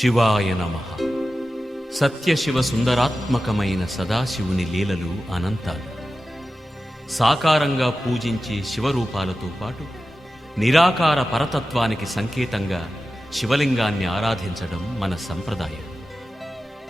శివాయ నమ. సత్యశివ సుందరాత్మకమైన సదాశివుని లీలలు అనంతాలు. సాకారంగా పూజించే శివరూపాలతో పాటు నిరాకార పరతత్వానికి సంకేతంగా శివలింగాన్ని ఆరాధించడం మన సంప్రదాయం.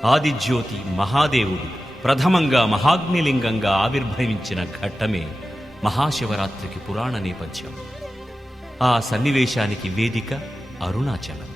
ఆదిజ్యోతి మహాదేవుడు ప్రథమంగా మహాగ్నిలింగంగా ఆవిర్భవించిన ఘట్టమే మహాశివరాత్రికి పురాణ నేపథ్యం. ఆ సన్నివేశానికి వేదిక అరుణాచలం.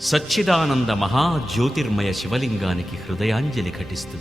సచ్చిదానంద మహాజ్యోతిర్మయ శివలింగానికి హృదయాంజలి ఘటిస్తూ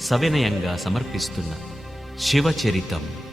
సవినయంగా సమర్పిస్తున్న శివచరితం.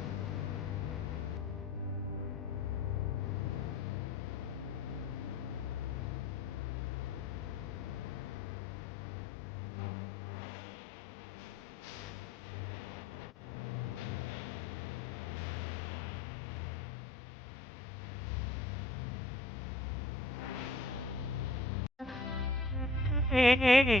Thank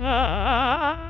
you.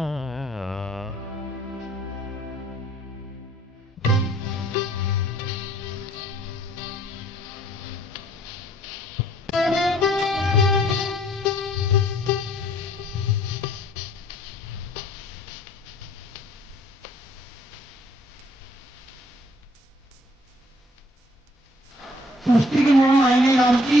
సృష్టికి మూలం ఆయనే కాబట్టి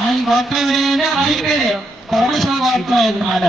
ఆయన గోత్రం ఏదైనా ఆయన పేరే పరమశివ గోత్రం అన్నమాట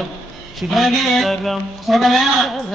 అలాగే ఒకవేళ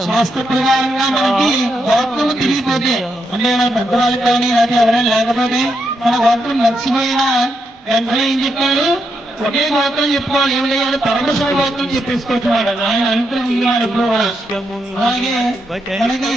శాస్త్ర ప్రకారంగా మనకి గోత్రం తిరిగిపోతే అంటే మన పెద్దవాళ్ళకి కానీ లేకపోతే ఎవరైనా లేకపోతే మన గోత్రం మర్చిపోయినా వెంటనే ఏం చెప్పాడు? ఒకే గోత్రం చెప్పుకోవాలి. ఏం లేదు పరమశివ గోత్రం చెప్పేసుకోవచ్చు వాడు ఆయన అనుగ్రహం ఉన్నాడు ఎప్పుడు కూడా అలాగే మనకి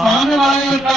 స్వామి వారి యొక్క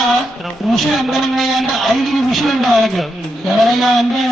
ఋషులు ఎంతమంది అంటే ఐదుగురు ఋషులు ఉంటారు వాళ్ళకి ఎవరైనా అంటే.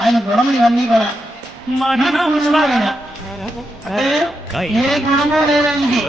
ఆయన గుణములు ఇవన్నీ కూడా. ఏ గుణము లేదండి.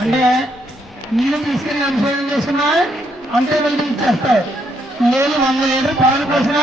అంటే నీళ్ళు తీసుకెళ్ళి అభిషేకం చేసినా అంతే వెళ్ళి ఇచ్చేస్తారు లేదు వంద లీటర్ పాలు పోసినా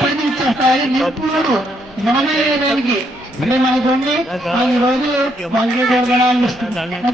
పది ఇచ్చేస్తారు నిపుణుడు గుణమే లేదానికి అంటే మనకుండి ఈ రోజు వంకే కోరికనాలు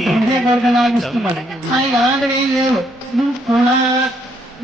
వంకే కోరికనాలు ఇస్తున్నాడు ఆయన అలాంటివి ఏం లేవు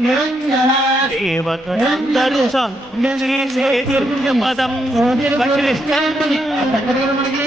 నిరంజన. దేవతలందరూ పదం మనకి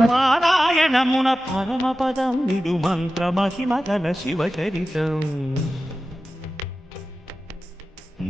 పారాయణమున పరమ పదం నిడు మంత్ర మహిమ గల శివచరితం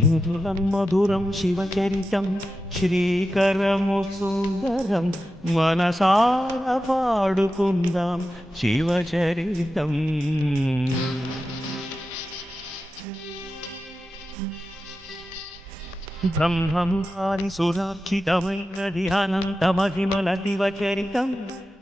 మధురం మధురం శివచరితం శ్రీకరము సుందరం మనసార పాడుకుందాం శివచరితం బ్రహ్మం సురక్షితమైనది అనంత మహిమల శివచరితం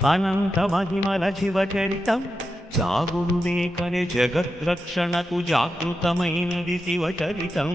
అనంత మహిమల శివచరితం సాగులు లేకనే జగద్రక్షణకు జాగృతమైనది శివచరితం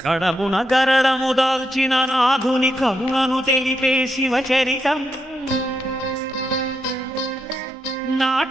కడమున గరడము దాల్చిన నాథుని కరుణను తెలిపే శివచరితం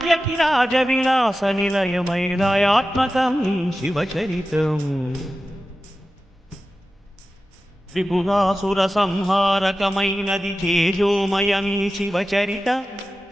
నాట్యకిరాజ విలాస నిలయమైలయాత్మకం శివచరితం. త్రిపురాసుర సంహారకమైనది తేజోమయమీ శివచరిత.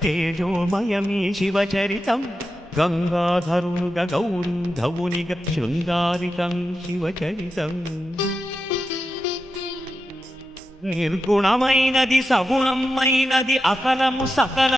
తేజోమయమీ శివచరితం. గంగాధరునిగ గౌరీధవునిగ శృంగారితం శివచరితం. నిర్గుణమైనది సగుణమైనది అకలము సకల